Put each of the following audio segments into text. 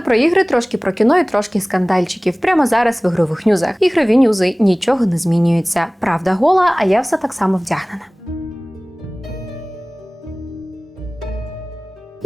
Багато про ігри, трошки про кіно і трошки скандальчиків. Прямо зараз в ігрових нюзах. Ігрові нюзи нічого не змінюється. Правда гола, а я все так само вдягнена.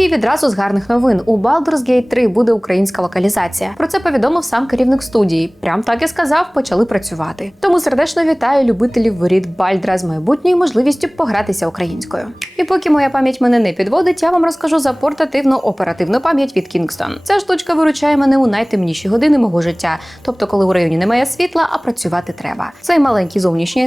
І відразу з гарних новин у Baldur's Gate 3 буде українська локалізація. Про це повідомив сам керівник студії. Прям так і сказав, почали працювати. Тому сердечно вітаю любителів воріт Бальдра з майбутньою можливістю погратися українською. І поки моя пам'ять мене не підводить, я вам розкажу за портативну оперативну пам'ять від Kingston. Ця штучка виручає мене у найтемніші години мого життя, тобто коли у районі немає світла, а працювати треба. Цей маленький зовнішній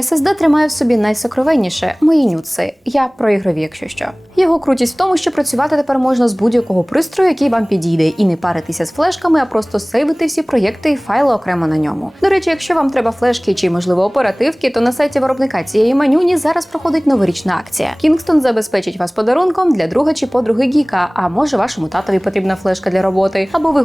SSD тримає в собі найсокровенніше мої нюци. Я про ігрові, якщо що. Його крутість в тому, що працювати тепер можна з будь-якого пристрою, який вам підійде, і не паритися з флешками, а просто сейвити всі проєкти і файли окремо на ньому. До речі, якщо вам треба флешки чи можливо оперативки, то на сайті виробника цієї манюні зараз проходить новорічна акція. Kingston забезпечить вас подарунком для друга чи подруги гіка. А може вашому татові потрібна флешка для роботи, або ви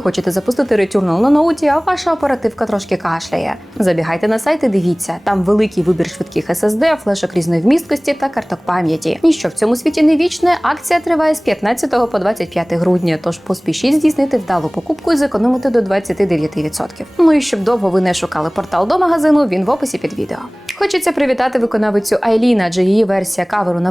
хочете запустити ретюрнал на ноуті, а ваша оперативка трошки кашляє. Забігайте на сайт і дивіться, там великий вибір швидких SSD, флешок різної вмісткості та карток пам'яті. Ніщо в цьому світі не вічне. Акція триває з 15 по 25 грудня, тож поспішіть здійснити вдалу покупку і зекономити до 29%. Ну і щоб довго ви не шукали портал до магазину, він в описі під відео. Хочеться привітати виконавицю Айлін, адже її версія каверу на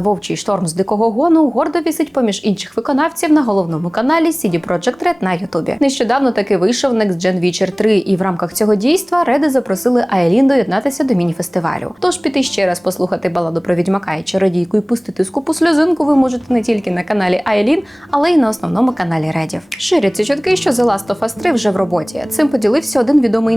вовчий шторм з дикого гону гордо вісить поміж інших виконавців на головному каналі CD Projekt Red на Ютубі. Нещодавно таки вийшов Next Gen Witcher 3, і в рамках цього дійства Реди запросили Айлін доєднатися до міні-фестивалю. Тож піти ще раз послухати баладу про відьмака і чародійку і пустити скупу сльозинку ви можете не тільки на каналі Айлін, але й на основному каналі Редів. Ширяться чутки, що The Last of Us 3 вже в роботі. Цим поділився один відомий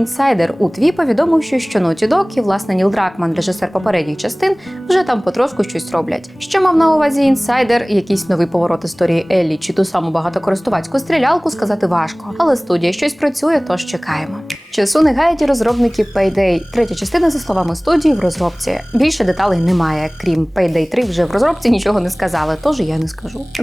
інсайдер. У тві повідомив, що Naughty Dog і власне Ніл Дракман, режисер попередніх частин, вже там потрошку щось роблять. Що мав на увазі інсайдер, якийсь новий поворот історії Еллі чи ту саму багатокористувацьку стрілялку сказати важко. Але студія щось працює, тож чекаємо. Часу не гають і розробників Payday. Третя частина, за словами студії, в розробці. Більше деталей немає. Крім Payday 3 вже в розробці нічого не сказали, тож я не скажу. В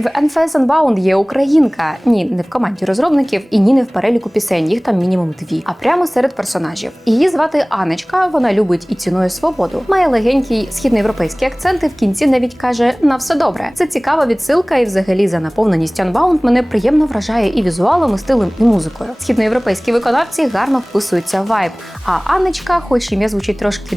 NFS Unbound є українка. Ні, не в команді розробників і ні не в переліку пісень. Їх там мінімум дві, а прямо серед персонажів. Її звати Анечка. Вона любить і цінує свободу. Має легенький східноєвропейський акцент і в кінці навіть каже на все добре. Це цікава відсилка, і взагалі за наповненість Unbound мене приємно вражає і візуалом, і стилем, і музикою. Східноєвропейські виконавці гарно вписуються в вайб. А Анечка, хоч ім'я звучить трошки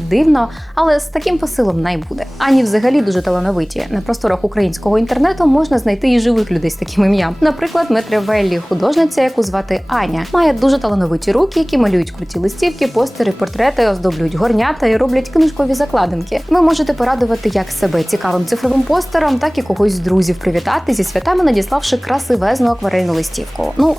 дивно, але з таким посилом най буде. Ані взагалі дуже талановиті. На просторах українського інтернету можна знайти і живих людей з таким ім'ям. Наприклад, Метре Веллі, художниця, яку звати Аня, має дуже талановиті руки, які малюють круті листівки, постери, портрети, оздоблюють горнята і роблять книжкові закладинки. Ви можете порадувати як себе цікавим цифровим постером, так і когось з друзів привітати зі святами, надіславши красивезну акварельну листівку. Ну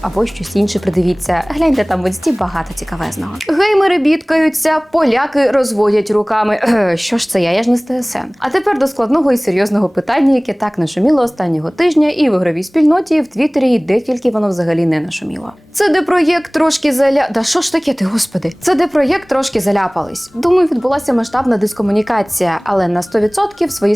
або щось інше придивіться. Гляньте там в інсті багато цікавезного. Геймери бідкаються, поляки розводять руками. Що ж це я? Я ж не з ТСН. А тепер до складного і серйозного питання, яке так нашуміло останнього тижня і в ігровій спільноті, в Твіттері, де тільки воно взагалі не нашуміло. Це де проєкт трошки заля. Да що ж таке ти, господи? Це де проєкт трошки заляпались. Думаю, відбулася масштабна дискомунікація, але на 100% свої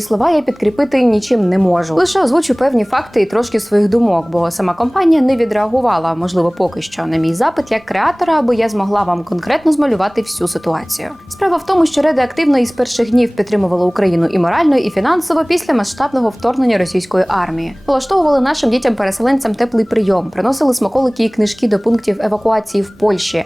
слова я підкріпити нічим не можу. Лише озвучу певні факти і трошки своїх думок, бо сама компанія не відреагувала, можливо, поки що на мій запит як креатора, аби я змогла вам конкретно змалювати всю ситуацію. Справа в тому, що Реди активно із перших днів підтримували Україну і морально, і фінансово після масштабного вторгнення російської армії. Влаштовували нашим дітям-переселенцям теплий прийом, приносили смаколики і книжки до пунктів евакуації в Польщі,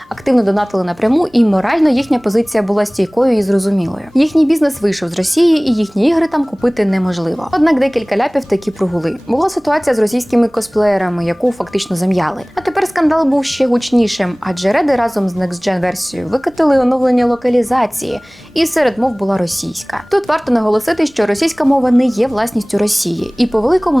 активно донатили напряму, і морально їхня позиція була стійкою і зрозумілою. Їхній бізнес вийшов з Росії, і їхні ігри там купити неможливо. Однак декілька ляпів такі прогули. Була ситуація з російськими косплеєрами, яку фактично зам'яли. А тепер скандал був ще гучнішим, адже Реди разом з Next Gen версією викатили оновлення локалізації, і серед мов була російська. Тут варто наголосити, що російська мова не є власністю Росії, і по великому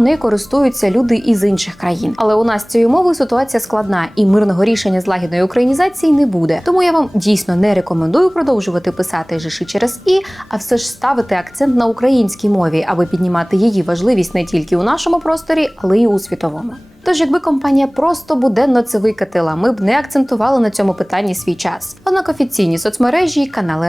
нею користуються люди із інших країн. Але у нас цією мовою ситуація складна, і мирного рішення з лагідної українізації не буде. Тому я вам дійсно не рекомендую продовжувати писати жиши через і, а все ж ставити акцент на українській мові, аби піднімати її важливість не тільки у нашому просторі, але й у світовому. Тож, якби компанія просто буденно це викатила, ми б не акцентували на цьому питанні свій час. Однак офіційні соцмережі, канали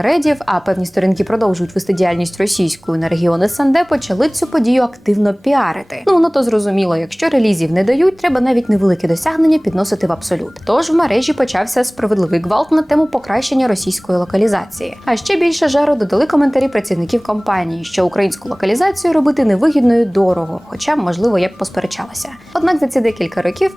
редів, а певні сторінки продовжують вести діяльність російською на регіони СНД, почали цю подію активно піарити. Ну воно то зрозуміло, якщо релізів не дають, треба навіть невеликі досягнення підносити в абсолют. Тож в мережі почався справедливий гвалт на тему покращення російської локалізації. А ще більше жару додали коментарі працівників компанії, що українську локалізацію робити невигідно і дорого, хоча можливо я б посперечалася. Однак за ці декілька років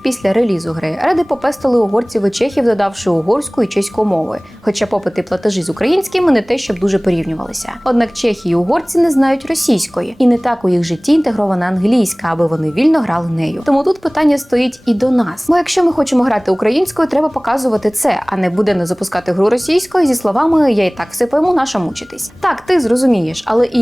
після релізу гри Реди попестили угорців і чехів, додавши угорську і чеську мови. Хоча попит і платежі з українськими не те, щоб дуже порівнювалися. Однак чехи і угорці не знають російської, і не так у їх житті інтегрована англійська, аби вони вільно грали нею. Тому тут питання стоїть і до нас. Бо якщо ми хочемо грати українською, треба показувати це, а не буденно запускати гру російською зі словами Я і так все пойму, наша мучитись. Так, ти зрозумієш, але і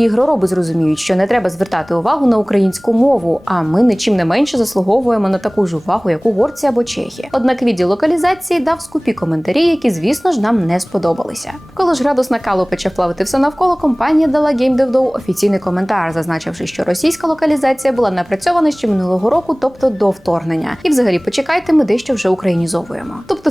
ігророби зрозуміють, що не треба звертати увагу на українську мову, а ми нічим не менше заслуговуємо на таку ж увагу, як угорці або чехи. Однак відділ локалізації дав скупі коментарі, які, звісно ж, нам не сподобалися. Коли ж градус накалу почав плавити все навколо, компанія дала GameDevDow офіційний коментар, зазначивши, що російська локалізація була напрацьована ще минулого року, тобто до вторгнення. І взагалі почекайте, ми дещо вже українізовуємо. Тобто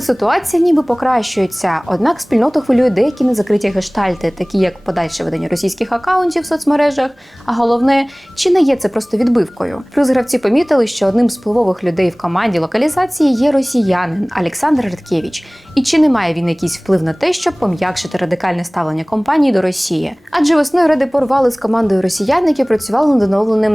ситуація ніби покращується, однак спільноту хвилює деякі незакриті гештальти, такі як подальше ведення російських акаунтів в соцмережах. А головне, чи не є це просто відбивкою? Плюс гравці помітили, що одним з впливових людей в команді локалізації є росіянин Олександр Редкевич. І чи не має він якийсь вплив на те, щоб пом'якшити радикальне ставлення компанії до Росії? Адже весною Реди порвали з командою росіян, які працювали над оновленим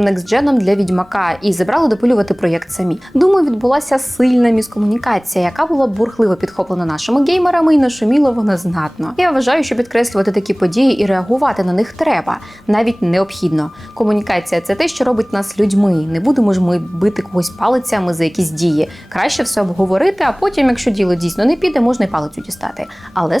некстдженом для відьмака і забрали допилювати проєкт самі. Думаю, відбулася сильна міскомунікація, яка була бурхливо підхоплена нашими геймерами і нашуміла вона знатно. Я вважаю, що підкреслювати такі події і реагувати на них треба, навіть необхідно. Комунікація це те, що робить нас людьми. Не будемо ж ми бити когось палицями за якісь дії. Краще все обговорити, а потім, якщо діло дійсно не піде, можна й палицю дістати. Але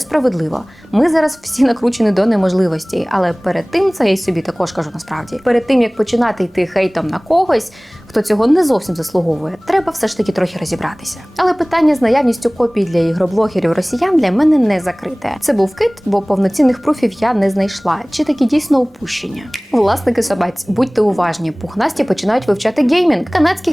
справедливо. Ми зараз всі накручені до неможливості, але перед тим це я й собі також кажу насправді. Перед тим як починати йти хейтом на когось, хто цього не зовсім заслуговує, треба все ж таки трохи розібратися. Але питання з наявністю копій для ігроблогерів росіян для мене не закрите. Це був кит, бо повноцінних пруфів я не знайшла. Чи такі дійсно упущення? Власники собаць, будьте уважні, пухнасті починають вивчати геймінг. Канадський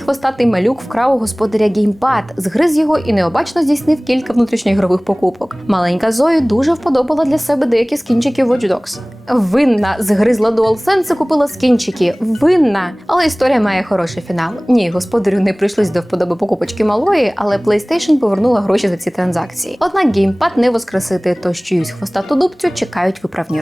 хвостатий малюк вкрав у господаря геймпад, згриз його і необачно здійснив кілька внутрішньоігрових покупок. Маленька Зої дуже вподобала для себе деякі скінчики Watch Dogs. Винна згризла DualSense і купила скінчики. Винна. Але історія має хороший фінал. Ні, господарю не прийшлось до вподоби покупочки малої, але PlayStation повернула гроші за ці транзакції. Однак геймпад не воскресити, тож чиюсь хвостату дубцю чекають виправні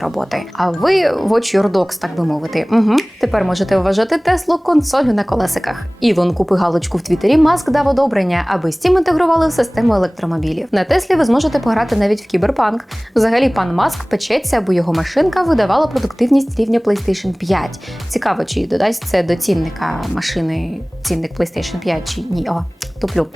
роботи. А ви watch your dogs, так би мовити. Угу. Тепер можете вважати Теслу консолью на колесиках. Івон купи галочку в Твіттері, Маск дав одобрення, аби Steam інтегрували в систему електромобілів. На Теслі ви зможете пограти навіть в кіберпанк. Взагалі, пан Маск печеться, аби його машинка видавала продуктивність рівня PlayStation 5. Цікаво, чи додасть це до цінника машини цінник PlayStation 5 чи ні. О, туплю.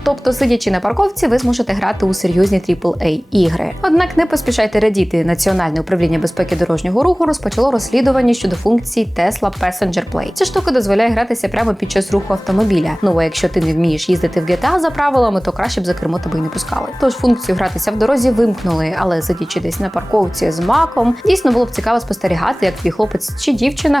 Тобто, сидячи на парковці, ви зможете грати у серйозні AAA ігри. Однак не поспішайте радіти. Національне управління безпеки дорожнього руху розпочало розслідування щодо функції Tesla Passenger Play. Ця штука дозволяє гратися прямо під час руху автомобіля. Ну а якщо ти не вмієш їздити в GTA за правилами, то краще б за кермо тебе й не пускали. Тож функцію гратися в дорозі вимкнули, але сидячи десь на парковці з маком, дійсно було б цікаво спостерігати, як твій хлопець чи дівчина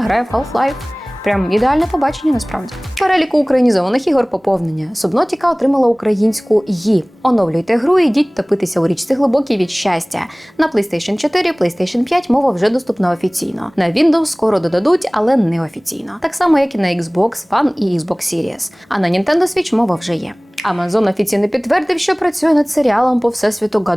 грає в Half-Life. Прям ідеальне побачення насправді. Переліку українізованих ігор поповнення. Субнотіка отримала українську «Ї». Оновлюйте гру і йдіть топитися у річці глибокій від щастя. На PlayStation 4, PlayStation 5 мова вже доступна офіційно. На Windows скоро додадуть, але не офіційно. Так само, як і на Xbox One і Xbox Series. А на Nintendo Switch мова вже є. Amazon офіційно підтвердив, що працює над серіалом по всесвіту God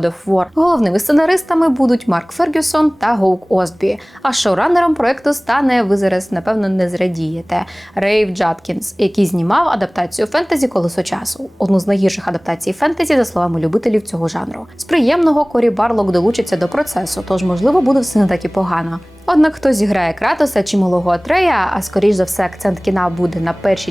of War. Головними сценаристами будуть Марк Фергюсон та Гоук Остбі. А шоуранером проекту стане, ви зараз напевно не зрадієте, Рейв Джаткінс, який знімав адаптацію фентезі колесо часу. Одну з найгірших адаптацій фентезі, за словами любителів цього жанру. З приємного Корі Барлок долучиться до процесу, тож можливо буде все не так і погано. Однак хто зіграє Кратоса чи малого Атрея, а скоріш за все акцент кіна буде на першій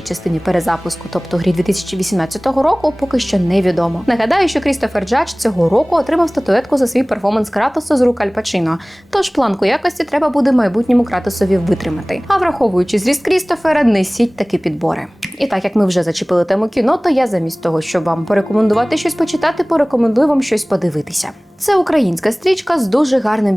частині перезапуску, тобто грі 2018 року, поки що невідомо. Нагадаю, що Крістофер Джадж цього року отримав статуетку за свій перформанс Кратоса з рук Аль Пачино, тож планку якості треба буде майбутньому Кратосові витримати. А враховуючи зріст Крістофера, несіть такі підбори. І так як ми вже зачепили тему кіно, то я замість того, щоб вам порекомендувати щось почитати, порекомендую вам щось подивитися. Це українська стрічка з дуже гарним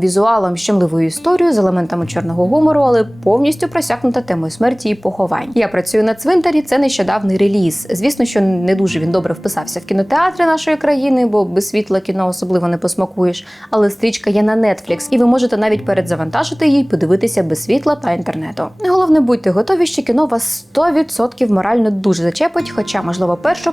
візуалом, щемливою історією з елементами чорного гумору, але повністю просякнута темою смерті і поховань. Я працюю на цвинтарі. Це нещодавний реліз. Звісно, що не дуже він добре вписався в кінотеатри нашої країни, бо без світла кіно особливо не посмакуєш. Але стрічка є на Netflix, і ви можете навіть передзавантажити її, подивитися без світла та інтернету. Головне, будьте готові, що кіно вас 100% морально дуже зачепить, хоча, можливо, першу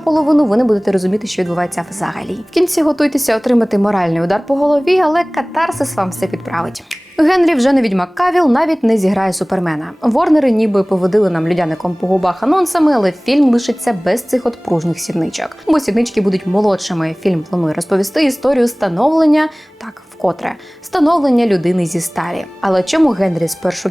половину ви не будете розуміти, що відбувається взагалі. В кінці готуйтеся отримати моральний удар по голові, але катарсис вам все підправить. Генрі вже не відьмак Кавіл навіть не зіграє супермена. Ворнери ніби поводили нам людяником по губах анонсами, але фільм лишиться без цих от пружних сідничок. Бо сіднички будуть молодшими. Фільм планує розповісти історію становлення, так вкотре становлення людини зі сталі. Але чому Генрі спершу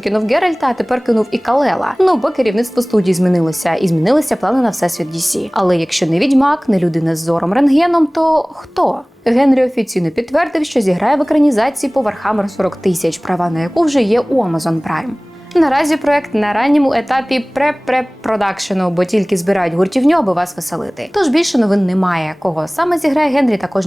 кинув Геральта, а тепер кинув і Калела? Ну бо керівництво студії змінилося, і змінилися плани на всесвіт DC. Але якщо не відьмак, не людина з зором рентгеном, то хто? Генрі офіційно підтвердив, що зіграє в екранізації по Warhammer 40 тисяч, права на яку вже є у Amazon Prime. Наразі проект на ранньому етапі пре-пре-продакшену, бо тільки збирають гуртівню, аби вас веселити. Тож більше новин немає. Кого саме зіграє Генрі, також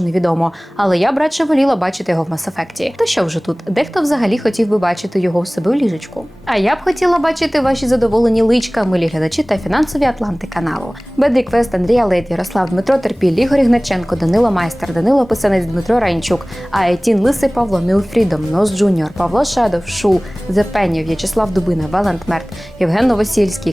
невідомо. Але я б радше воліла бачити його в Mass Effect. То що вже тут? Дехто взагалі хотів би бачити його у себе в ліжечку. А я б хотіла бачити ваші задоволені личка, милі глядачі та фінансові атланти каналу. Бедрі Квест, Андрія Леді, Ярослав Дмитро Терпіль, Ігор Ігначенко, Данило Майстер, Данило Писанець, Дмитро Райнчук, Аетін Лисий Павло, Мілфрідом, Нос Джуніор, Павло Шадов, Шу, Зепенів, В'ячеслав Дубина, Валент Мерт, Євген Новосільський,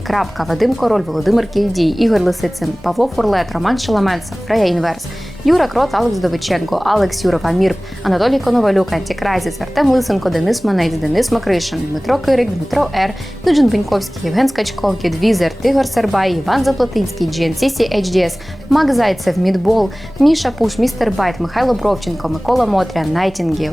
Крапка, Вадим Король, Володимир Кільдій, Ігор Лисицин, Павло Фурлет, Роман Шаламенца, Фрея Інверс, Юра Крот, Алекс Довиченко, Алекс Юров, Амір, Анатолій Коновалюк, Антікрайзіс, Артем Лисенко, Денис Манець, Денис Макришин, Дмитро Кирик, Дмитро Р, Юджин Пеньковський, Євген Скачков, Кіт Візер, Тигор Сербай, Іван Заплатинський, GNCC HDS, Мак Зайцев, Мідбол, Міша Пуш, Містер Байт, Михайло Бровченко, Микола Мотря, Найтінгіл,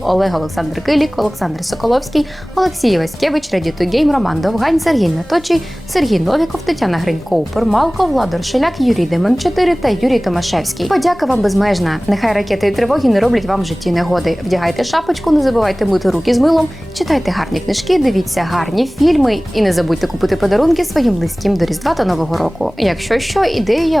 Олег Олександр Килік, Олександр Соколовський, Олексій Васькевич, to Game, Роман Довгань, Сергій Наточий, Сергій Новіков, Тетяна Гринько, Упер Малко, Владор Шеляк, Юрій Демен 4 та Юрій Томашевський. Подяка вам безмежна. Нехай ракети і тривоги не роблять вам в житті негоди. Вдягайте шапочку, не забувайте мити руки з милом, читайте гарні книжки, дивіться гарні фільми і не забудьте купити подарунки своїм близьким до Різдва та Нового року. Якщо що, ідею я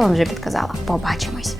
вам вже підказала. Побачимось.